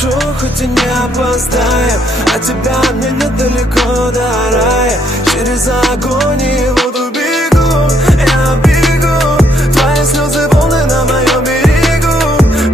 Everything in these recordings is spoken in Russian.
спешу, хоть и не опоздаю а тебя мне недалеко до рая. Через огонь и воду бегу, я бегу. Твои слезы волны на моем берегу.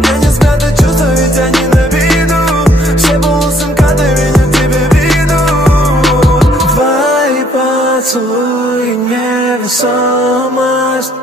Я не спрятать чувства, ведь они на виду. Все полосы МКАДа меня тебе ведут Твои поцелуи невесомость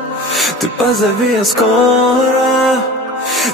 Ты позови, я скоро.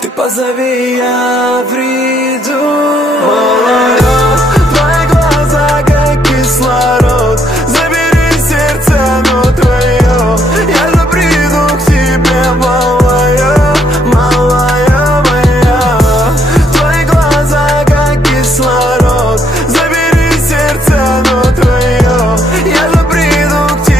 Ты позови, я приду.